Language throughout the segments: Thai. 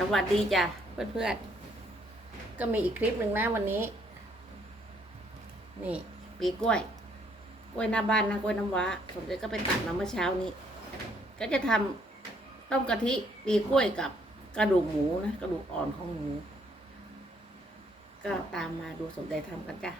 สวัสดีจ้ะเพื่อนๆก็มีอีกคลิปหนึ่งนะวันนี้ นี่ ปีกล้วย กล้วยหน้าบ้านนะกล้วยน้ำว้าผมเลยก็ไปตัดมาเมื่อเช้านี้ ก็จะทำต้มกะทิปีกล้วยกับกระดูกหมูนะกระดูกอ่อนของหมู ก็ตามมาดูสนใจทำกันจ้ะ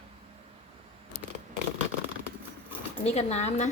อันนี้ก็น้ำนะ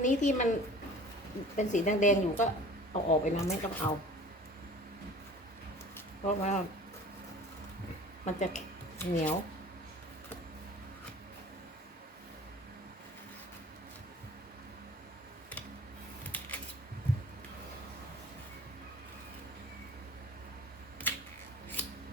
นนี้ที่มันเป็นสีแดงๆอยู่ก็เอาออกไปนะไม่ต้องเอา เพราะว่ามันจะเหนียว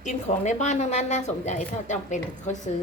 กินของในบ้านทั้งนั้นน่าสนใจถ้าจำเป็นค่อยซื้อ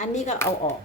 อันนี้ก็เอาออก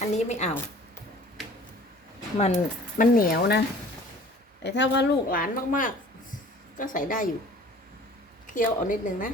อันนี้ไม่เอา มันมันเหนียวนะ แต่ถ้าว่าลูกหลานมากๆ ก็ใส่ได้อยู่ เคี่ยวเอานิดนึงนะ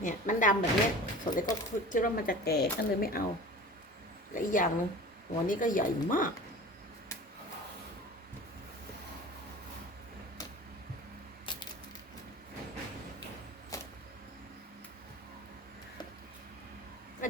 เนี่ยมันดำแบบนี้สดเลยก็คิดว่ามันจะแก่ก็เลยไม่เอา และอีกอย่างนึงหัวนี้ก็ใหญ่มาก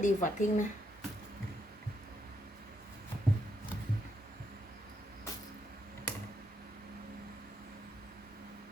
ดีกว่าทิ้งนะ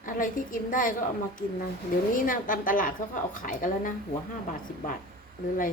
อะไรที่กินได้ก็เอามากินนะ เดี๋ยวนี้นะตามตลาดเขาก็เอาขายกันแล้วนะ หัวห้าบาทสิบบาท หรืออะไร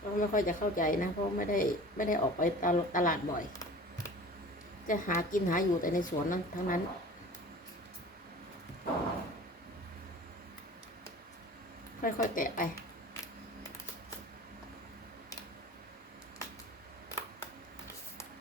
ก็ไม่ค่อยจะเข้าใจนะ เพราะไม่ได้ไม่ได้ออกไปตลตลาดบ่อย จะหากินหาอยู่แต่ในสวนนั้นทั้งนั้นค่อยๆแกะไป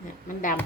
เนี่ยมันดำ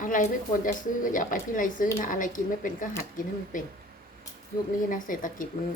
อะไรไม่ควรจะซื้อก็อย่าไปพี่ไรซื้อนะ อะไรกินไม่เป็นก็หัดกินให้มันเป็น ยุคนี้นะเศรษฐกิจมัน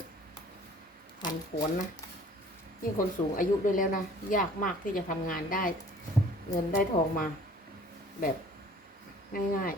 ผันผวนนะยิ่งคนสูงอายุด้วยแล้วนะ ยากมากที่จะทำงานได้ เงินได้ทองมา แบบง่าย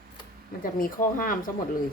ๆ มันจะมีข้อห้ามซะหมดเลย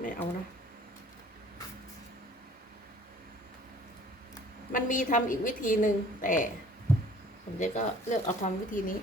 ไม่เอานะ มีทำอีกวิธีหนึ่งแต่ผมเจ๊ก็เลือกเอาทำวิธีนี้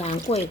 ยางกล้วย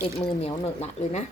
ติดมือเหนียวเหนอะหนะเลยนะ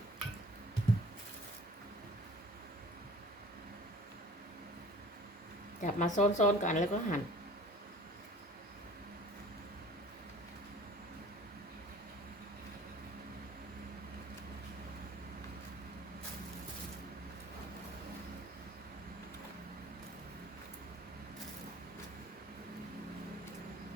จับมาซ้อนๆกันแล้วก็หั่น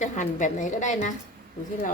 จะหั่นแบบไหนก็ได้นะอยู่ที่เรา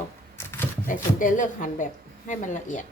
แต่สนใจเลือกหั่นแบบให้มันละเอียด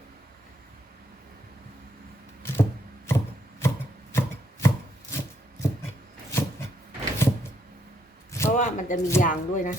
เพราะว่ามันจะมียางด้วยนะ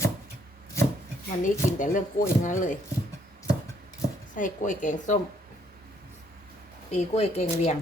วันนี้กินแต่เรื่องกล้วยทั้งนั้นเลยไส้กล้วยแกงส้ม ปีกล้วยแกงเลียง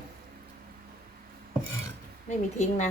ไม่มีทิ้งนะ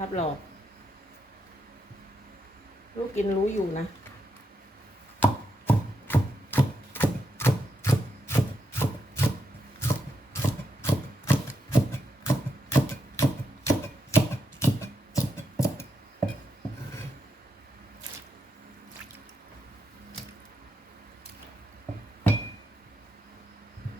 รับรอง รู้กินรู้อยู่นะ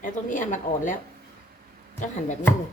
ไอ้ตรงนี้มันอ่อนแล้ว ก็หั่นแบบนี้เลย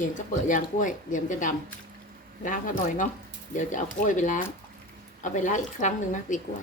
ขียนก็เปิดยางกล้วย เดี๋ยวมันจะดำล้างเขาหน่อยเนาะเดี๋ยวจะเอากล้วยไปล้าง เอาไปล้างอีกครั้งหนึ่งนะปีกล้วย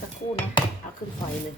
สักครู่นะเอาขึ้นไฟเลย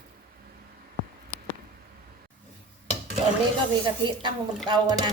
ตอนนี้ก็มีกะทิตั้งบนเตาอะนะ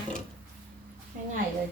ง่ายๆเลย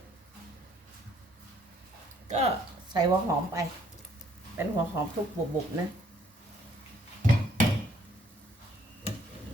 ก็ใส่หัวหอมไป เป็นหัวหอมทุกบุบๆนะ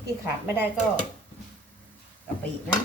ที่ขาดไม่ได้ก็กะปินะ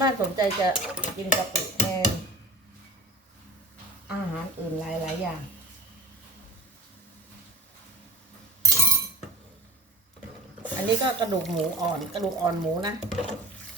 บ้านสนใจจะกินกะปิแทนอาหารอื่นหลายๆอย่าง อันนี้ก็กระดูกหมูอ่อน กระดูกอ่อนหมูนะ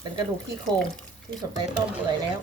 เป็นกระดูกที่โครงที่สดใจต้มเปื่อยแล้ว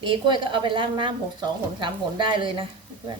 ปีกล้วยก็เอาไปล้างน้ำหกสองหนสามหนได้เลยนะเพื่อน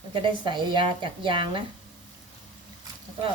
มันจะได้ใส่ยาจากยางนะ แล้วก็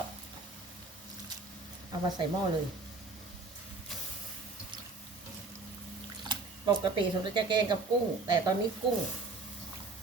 เอามาใส่หม้อเลย ปกติผมจะแกงกับกุ้ง แต่ตอนนี้กุ้ง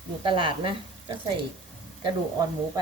อยู่ตลาดนะ ก็ใส่กระดูกอ่อนหมูไป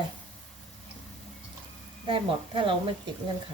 ได้หมดถ้าเราไม่ติดเงื่อนไข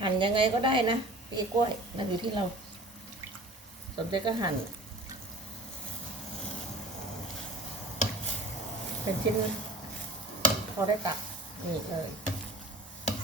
หั่นยังไงก็ได้นะปีกล้วยมันอยู่ที่เรา สนใจก็หั่น เป็นชิ้นพอได้ตักนี่เลย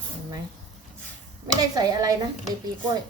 เห็นไหม ไม่ได้ใส่อะไรนะในปีกล้วย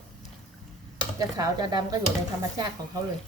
จะขาวจะดำก็อยู่ในธรรมชาติของเขาเลย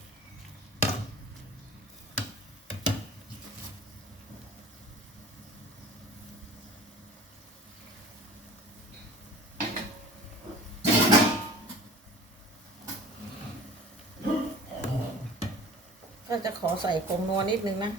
ก็จะขอใส่ผงนัวนิดนึงนะ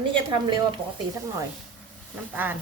วันนี้จะทำเร็วปกติสักหน่อย น้ำตาล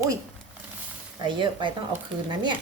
อุ้ยใส่เยอะไปต้องเอาคืนนะเนี่ย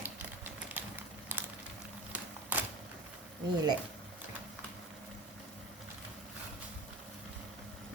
นี่แหละ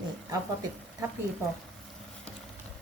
นี่เอาพอติดทัพพีพอ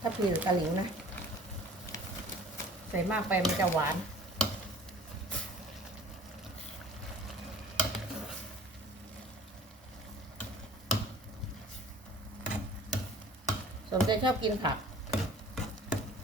ทัพพีหรือกะหลิวนะ ใส่มากไปมันจะหวาน สมใจชอบกินผัก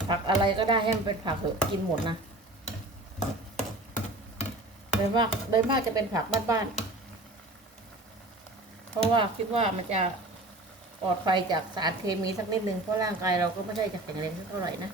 ผักอะไรก็ได้ให้มันเป็นผักเถอะกินหมดนะโดยมากโดยมากจะเป็นผักบ้านๆเพราะว่าคิดว่ามันจะปลอดภัยจากสารเคมีสักนิดนึงเพราะร่างกายเราก็ไม่ได้จะแข็งแรงเท่าไหร่นะ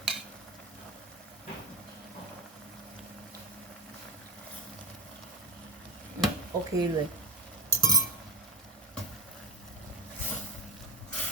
โอเคเลย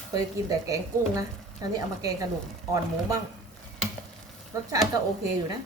เคยกินแต่แกงกุ้งนะคราวนี้เอามาแกงกระดูกอ่อนหมูบ้าง รสชาติก็โอเคอยู่นะ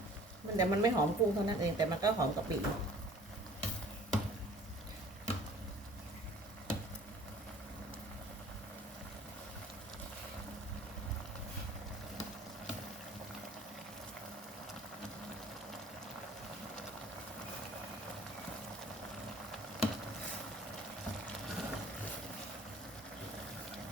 มันแต่มันไม่หอมกุ้งเท่านั้นเอง แต่มันก็หอมกะปิ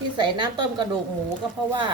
ที่ใส่น้ำต้มกระดูกหมูก็เพราะว่า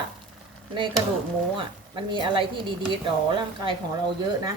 ในกระดูกหมูอะ มันมีอะไรที่ดีๆ ต่อร่างกายของเราเยอะนะ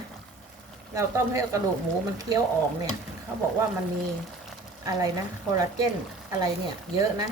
เราต้มให้กระดูกหมูมันเคี้ยวออกเนี่ย เขาบอกว่ามันมีอะไรนะคอลลาเจนอะไรเนี่ย เยอะนะ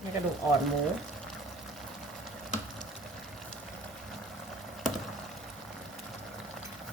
ในกระดูกอ่อนหมู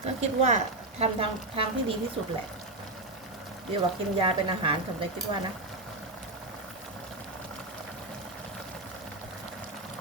ก็คิดว่าทำทางทางที่ดีที่สุดแหละ เดี๋ยวว่ากินยาเป็นอาหารผมเลยคิดว่านะ อืม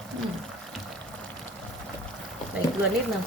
ใส่เกลือนิดนึง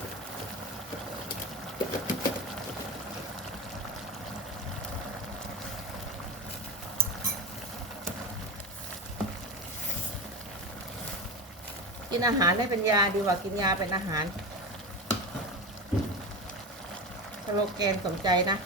กินอาหารได้เป็นยาดีกว่ากินยาเป็นอาหารสโลแกนสมใจนะ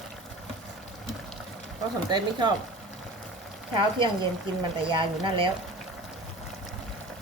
เพราะสมใจไม่ชอบ เช้าเที่ยงเย็นกินมันแต่ยาอยู่นั่นแล้ว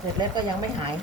เสร็จแล้วก็ยังไม่หาย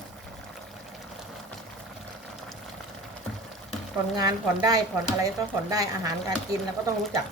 ผ่อนงานผ่อนได้ผ่อนอะไรก็ผ่อนได้อาหารการกินเราก็ต้องรู้จัก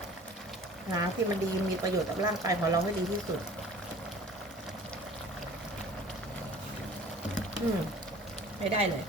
หาที่มันดีมีประโยชน์กับร่างกายของเราให้ดีที่สุด อืมไม่ได้เลย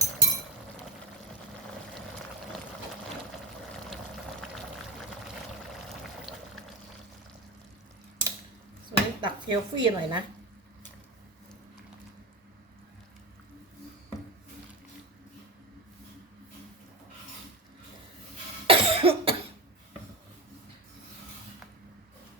สวนนี้ตักเทลฟี่หน่อยนะ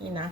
นี่นะ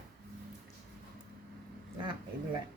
น่าเห็นแหละ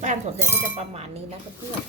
แป้งสนใจก็จะประมาณนี้นะเพื่อน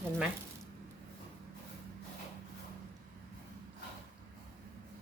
เห็นไหม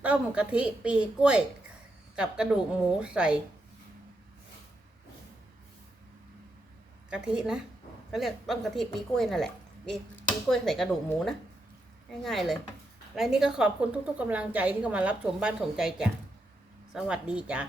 ต้มกะทิปีกล้วยกับกระดูกหมูใส่กะทินะ เขาเรียกต้มกะทิปีกล้วยนั่นแหละปีปีกล้วยใส่กระดูกหมูนะง่ายๆเลยรายนี้ก็ขอบคุณทุก ๆกำลังใจที่เข้ามารับชมบ้านสมใจจ้ะสวัสดีจ้ะ